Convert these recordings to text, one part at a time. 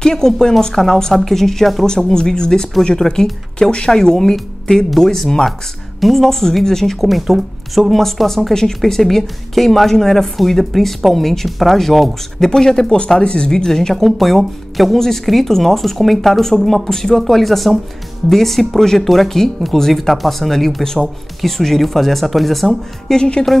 Quem acompanha nosso canal sabe que a gente já trouxe alguns vídeos desse projetor aqui, que é o Xiaomi T2 Max. Nos nossos vídeos a gente comentou sobre uma situação que a gente percebia que a imagem não era fluida principalmente para jogos. Depois de ter postado esses vídeos, a gente acompanhou que alguns inscritos nossos comentaram sobre uma possível atualização desse projetor aqui, inclusive está passando ali o pessoal que sugeriu fazer essa atualização, e a gente entrou em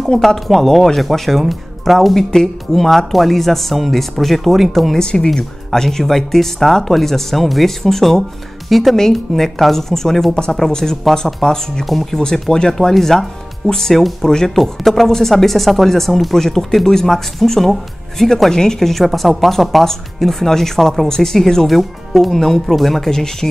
contato com a loja, com a Xiaomi, para obter uma atualização desse projetor. Então, nesse vídeo, a gente vai testar a atualização, ver se funcionou e também, né, caso funcione, eu vou passar para vocês o passo a passo de como que você pode atualizar o seu projetor. Então, para você saber se essa atualização do projetor T2 Max funcionou, fica com a gente que a gente vai passar o passo a passo e no final a gente fala para vocês se resolveu ou não o problema que a gente tinha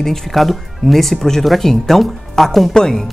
identificado nesse projetor aqui. Então, acompanhem.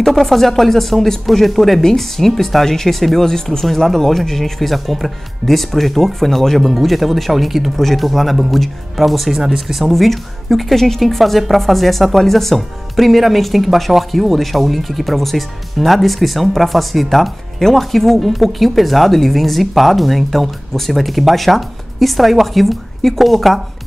Então para fazer a atualização desse projetor é bem simples, tá? A gente recebeu as instruções lá da loja onde a gente fez a compra desse projetor, que foi na loja Banggood, até vou deixar o link do projetor lá na Banggood para vocês na descrição do vídeo. E o que, que a gente tem que fazer para fazer essa atualização? Primeiramente tem que baixar o arquivo, vou deixar o link aqui para vocês na descrição para facilitar. É um arquivo um pouquinho pesado, ele vem zipado, né? Então você vai ter que baixar, extrair o arquivo e colocar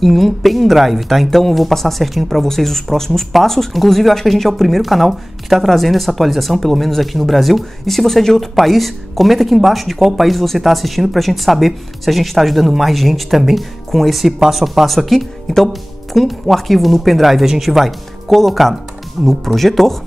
em um pendrive, tá? Então eu vou passar certinho para vocês os próximos passos. Inclusive, eu acho que a gente é o primeiro canal que está trazendo essa atualização, pelo menos aqui no Brasil. E se você é de outro país, comenta aqui embaixo de qual país você está assistindo para a gente saber se a gente está ajudando mais gente também com esse passo a passo aqui. Então, com o arquivo no pendrive, a gente vai colocar no projetor.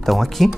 Então aqui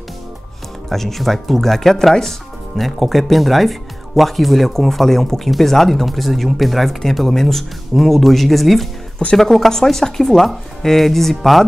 a gente vai plugar aqui atrás, né? Qualquer pendrive o arquivo, ele é, como eu falei, é um pouquinho pesado, então precisa de um pendrive que tenha pelo menos 1 ou 2 GB livre. Você vai colocar só esse arquivo lá, é,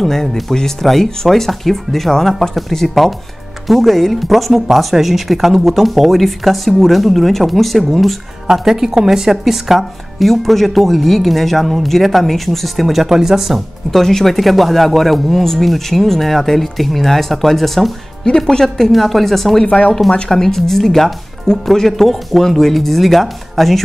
né? Depois de extrair, só esse arquivo, deixa lá na pasta principal, pluga ele. O próximo passo é a gente clicar no botão Power e ficar segurando durante alguns segundos até que comece a piscar e o projetor ligue né, já no, diretamente no sistema de atualização. Então a gente vai ter que aguardar agora alguns minutinhos né, até ele terminar essa atualização e depois de terminar a atualização ele vai automaticamente desligar o projetor, quando ele desligar, a gente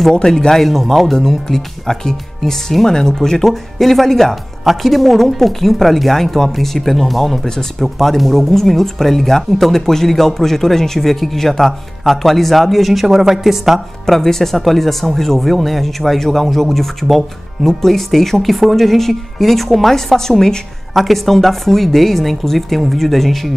volta a ligar ele normal, dando um clique aqui em cima né, no projetor, ele vai ligar. Aqui demorou um pouquinho para ligar, então a princípio é normal, não precisa se preocupar, demorou alguns minutos para ligar. Então depois de ligar o projetor, a gente vê aqui que já está atualizado e a gente agora vai testar para ver se essa atualização resolveu, né? A gente vai jogar um jogo de futebol no PlayStation, que foi onde a gente identificou mais facilmente a questão da fluidez, né? Inclusive tem um vídeo da gente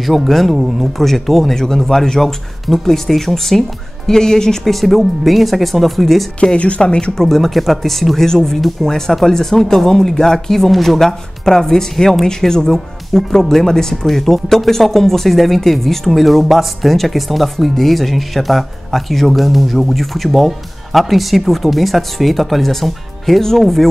jogando no projetor, né? Jogando vários jogos no PlayStation 5 e aí a gente percebeu bem essa questão da fluidez, que é justamente o problema que é para ter sido resolvido com essa atualização. Então vamos ligar aqui, vamos jogar para ver se realmente resolveu o problema desse projetor. Então, pessoal, como vocês devem ter visto, melhorou bastante a questão da fluidez. A gente já está aqui jogando um jogo de futebol. A princípio, estou bem satisfeito. A atualização resolveu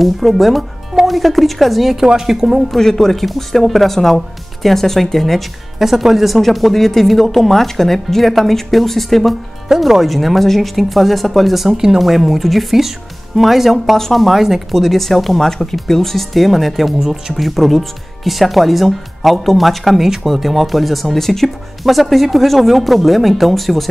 o problema. Uma única criticazinha que eu acho que como é um projetor aqui com sistema operacional tem acesso à internet, essa atualização já poderia ter vindo automática, né, diretamente pelo sistema Android, né? Mas a gente tem que fazer essa atualização que não é muito difícil, mas é um passo a mais, né, que poderia ser automático aqui pelo sistema, né? Tem alguns outros tipos de produtos que se atualizam automaticamente quando tem uma atualização desse tipo, mas a princípio resolveu o problema, então se você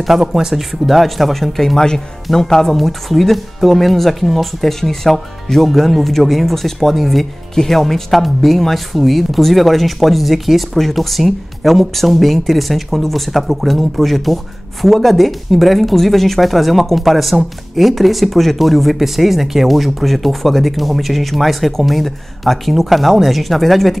estava com essa dificuldade, estava achando que a imagem não estava muito fluida, pelo menos aqui no nosso teste inicial jogando no videogame, vocês podem ver que realmente está bem mais fluido. Inclusive agora a gente pode dizer que esse projetor sim é uma opção bem interessante quando você está procurando um projetor Full HD. Em breve, inclusive, a gente vai trazer uma comparação entre esse projetor e o VP6, né, que é hoje o projetor Full HD que normalmente a gente mais recomenda aqui no canal. Né? A gente, na verdade, vai ter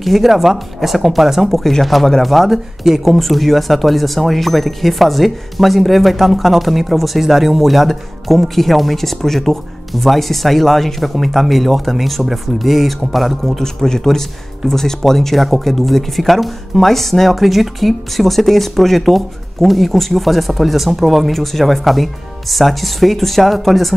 que regravar essa comparação porque já estava gravada e aí como surgiu essa atualização a gente vai ter que refazer, mas em breve vai estar tá no canal também para vocês darem uma olhada como que realmente esse projetor vai se sair lá, a gente vai comentar melhor também sobre a fluidez comparado com outros projetores e vocês podem tirar qualquer dúvida que ficaram, mas né, eu acredito que se você tem esse projetor e conseguiu fazer essa atualização, provavelmente você já vai ficar bem satisfeito. Se a atualização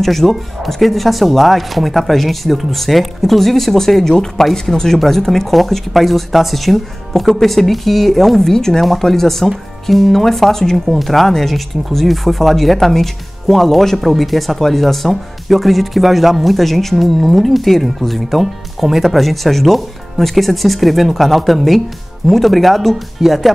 te ajudou, não esqueça de deixar seu like, comentar pra gente se deu tudo certo. Inclusive, se você é de outro país que não seja o Brasil, também coloca de que país você está assistindo, porque eu percebi que é um vídeo, né, uma atualização que não é fácil de encontrar, né? A gente inclusive foi falar diretamente com a loja para obter essa atualização e eu acredito que vai ajudar muita gente no, no, mundo inteiro, inclusive. Então, comenta pra gente se ajudou. Não esqueça de se inscrever no canal também. Muito obrigado e até a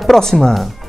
próxima!